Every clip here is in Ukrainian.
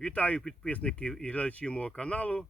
Вітаю підписників і глядачів мого каналу.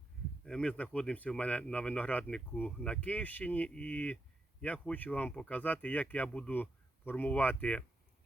Е, Ми знаходимося в мене на винограднику на Київщині і я хочу вам показати, як я буду формувати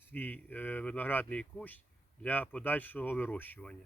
свій е, виноградний кущ для подальшого вирощування.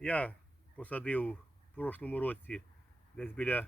Я посадив в прошлому році десь біля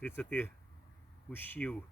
30 кущів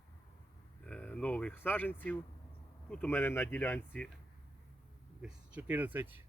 е, нових саджанців. Тут у мене на ділянці десь 14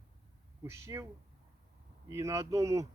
кущів. І на одному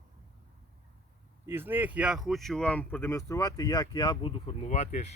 із них я хочу вам продемонструвати, як я буду формувати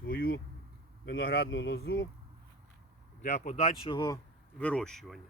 свою виноградну лозу для подальшого вирощування.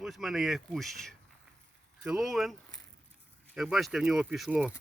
Ось в мене є кущ Хеллоуен. Як бачите, в нього пішло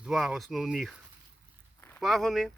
два основних пагони.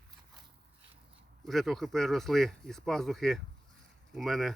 Вже трохи переросли із пазухи у мене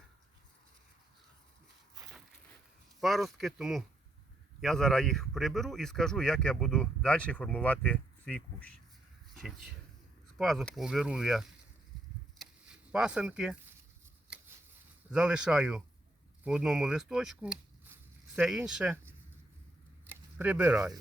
паростки, тому я зараз їх приберу і скажу, як я буду далі формувати свій кущ. З пазух поберу я пасенки, залишаю по одному листочку, все інше прибираю.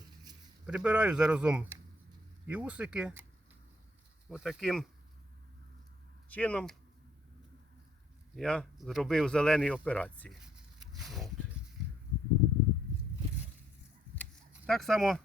Прибираю заразом і усики. Отаким чином я зробив зелені операції. От. Так само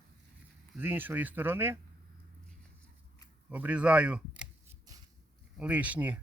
з іншої сторони обрізаю лишні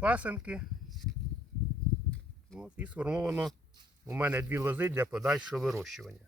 пасенки. От, і сформовано у мене дві лози для подальшого вирощування.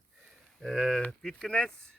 Е, під кінець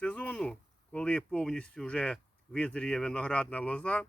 сезону, коли повністю вже визріє виноградна лоза,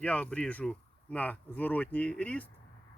я обріжу на зворотній ріст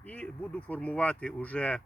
і буду формувати уже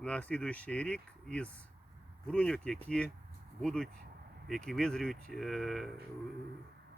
на слідуючий рік із бруньок, які будуть, які визріють е,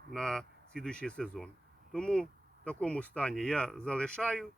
на слідуючий сезон. Тому в такому стані я залишаю,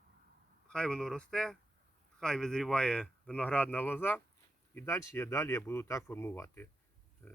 хай воно росте, хай визріває виноградна лоза, і далі я далі я буду так формувати. Е,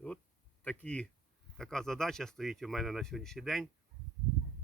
От такі, така задача стоїть у мене на сьогоднішній день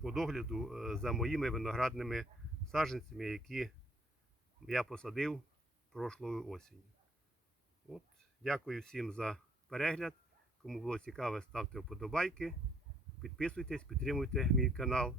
по догляду е, за моїми виноградними саджанцями, які я посадив прошлою осінню. Дякую всім за перегляд. Кому було цікаво, ставте вподобайки, підписуйтесь, підтримуйте мій канал.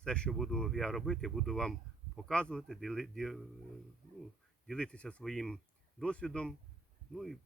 Все, що буду я робити, буду вам показувати, діли- ді- ну, ділитися своїм досвідом. Ну і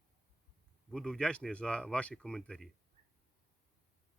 буду вдячний за ваші коментарі.